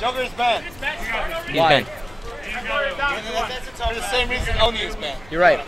Joker's banned. He's Why? banned. For the same reason Oni is banned. You're right.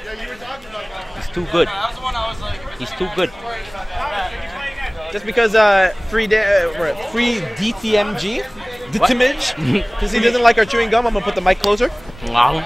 He's too good. That was the one I was like. He's too good. Just because uh, free da- uh, free DTMG, DTMG, because he doesn't like our chewing gum, I'm gonna put the mic closer. Wow.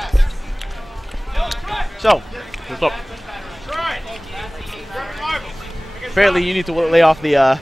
So What's up? apparently you need to lay off the uh,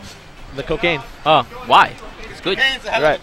the cocaine. Uh, why? It's good. Cocaine's a hell Right.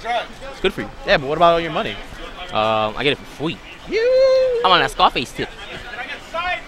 A. It's good for you. Yeah, but what about all your money? Um, I get it for free. You. I'm on that Scarface tip.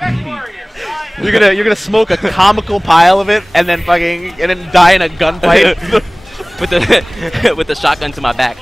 You're gonna you're gonna smoke a comical pile of it and then fucking and then die in a gunfight. with the with the shotgun to my back.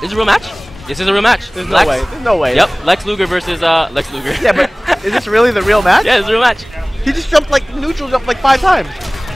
This is a real match. This is a real match. There's no way. There's no way. Yep, Lex Luger versus uh Lex Luger. Yeah, but is this really the real match? yeah, it's a real match. He just jumped like neutral jumped like five times.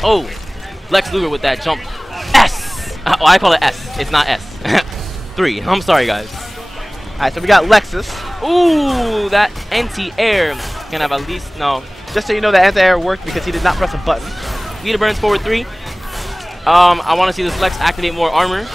Oh, Lex Luger with that jump. S. Uh, oh, I call it S. It's not S. Three. I'm sorry, guys. All right, so we got Lexus. Ooh, that anti-air. Can have at least no. Just so you know, the anti-air worked because he did not press a button. Vita burns forward three. Um, I want to see this Lex activate more armor.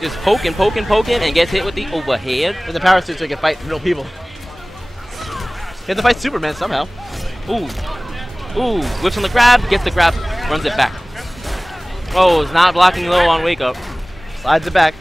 Just poking, poking, poking, and gets hit with the overhead. In the power suit so he can fight real people. He had to fight Superman somehow. Ooh. Ooh. Whips on the grab, gets the grab, runs it back. Oh, it's not blocking low on wake up. Slides it back.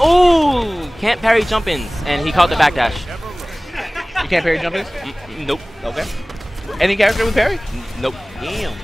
Ooh. Can't parry jump ins, and he caught the backdash. You can't parry jump ins? Mm, nope. Okay. Any character with parry? Nope. Damn.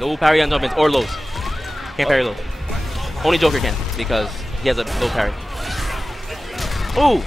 No parry on jump ins or lows. Can't parry low. Only Joker can because he has a low parry. Ooh.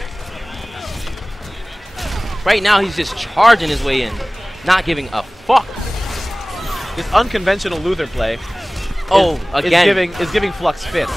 Right now he's just charging his way in, not giving a fuck. This unconventional Luthor play Oh, is, again. is giving is giving Flux fits.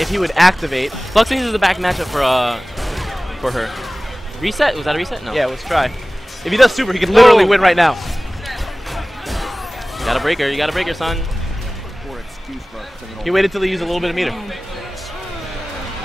If he would activate, Flux is the back matchup for uh for her. Reset? Was that a reset? No. yeah, let's try. If he does super, he can literally Oh. win right now. You got a breaker. You got a breaker, son. He waited till he used a little bit of meter.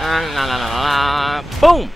Ah, nah, nah, nah, nah, nah. Boom.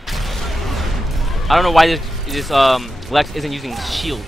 I don't know why this this um Lex isn't using shield.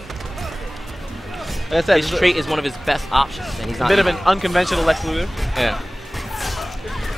Like I said, His trait is one of his best options, and he's a bit of an unconventional Lex Luthor, yeah.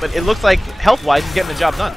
but it looks like health-wise he's getting the job done.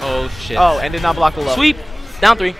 Oh shit. Oh, and did not block the low. Sweep. Down three.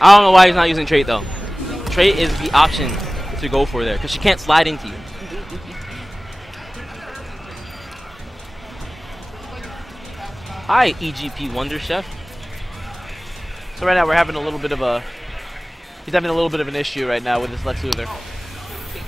I don't know why he's not using trait though. Trait is the option to go for there because she can't slide into you. Hi, EGP Wonder Chef. So right now we're having a little bit of a. He's having a little bit of an issue right now with this Lex Luger.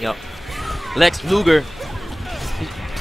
Yep. Lex Luger.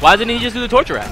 Why didn't he just do the torture rack?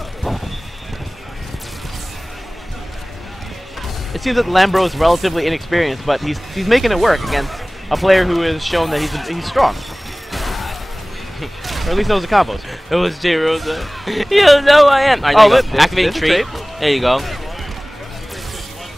It seems that Lambro is relatively inexperienced, but he's he's making it work against a player who has shown that he's he's strong, or at least knows the combos. It was J Rosa. you know I am. Right, Oh, there you look, go. Activating trait. There you go.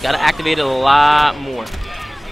Gotta activate it a lot more.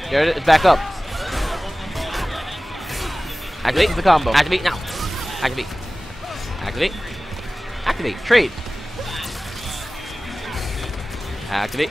There it is, back up. Activate. The combo. Activate now. Activate. Activate. Activate. Trade. Activate.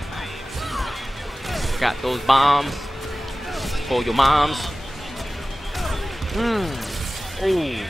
Got those bombs for your moms. Hmm. Oh.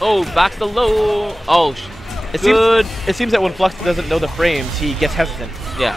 Oh, back the low. Oh, sh- It good. seems it seems that when Flux doesn't know the frames, he gets hesitant. Yeah.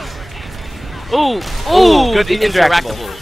Ooh, Ooh, ooh, good interactables.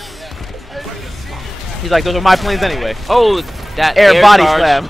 He's like, those are my planes anyway. Oh, that Air, body charge. slam.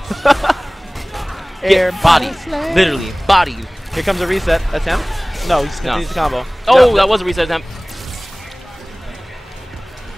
Air body. slam. Literally, body. Here comes a reset attempt. No, he just No. continues the combo. Oh, No, that was a reset attempt.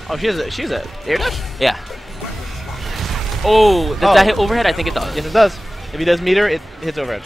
Oh, she's a she's a air dash. Yeah. Oh, does Oh. that hit overhead? I think it does. Yes, it does. If he does meter, it hits overhead.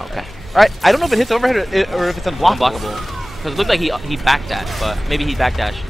Okay. All right. I don't know if it hits overhead or, or if it's unblockable. Unblockable. Because it looked like he he backdash, but maybe he backdashed.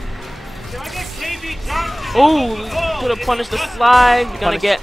Oh, could have punished the slide. You're gonna get.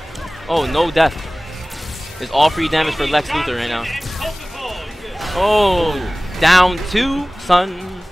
Oh, no death. It's all free damage for Lex Luthor right now. Oh, down two, son.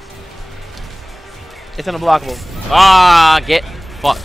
It's unblockable. Ah, get fucked.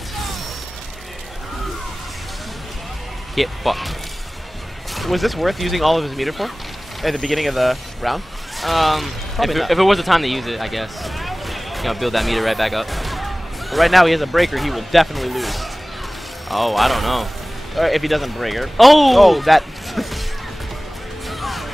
Get fucked. Was this worth using all of his meter for at the beginning of the round? Um, if, it, if it was the time to use it, I guess. You know, build that meter right back up. But right now he has a breaker. He will definitely lose. Oh, I don't know. Or if he doesn't break her. Oh, Oh, that.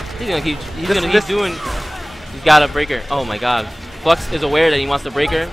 he's gonna keep. He's This- gonna keep doing. He's got a breaker. Oh my God. Flux is aware that he wants to break her.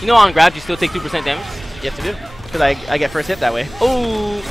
You know, on grab, you still take two percent damage. yes, to do. Because I, I get first hit that way. Oh.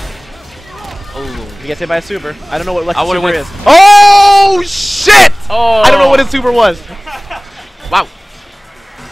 Oh. He gets hit by a super. I don't know what Lex's super went- is. Oh, shit! Oh. I don't know what his oh. super was. Wow.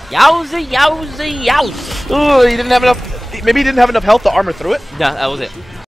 Yowza, yowza, yowza. Oh, he didn't have enough. Maybe he didn't have enough health to armor through it. Yeah, that was it.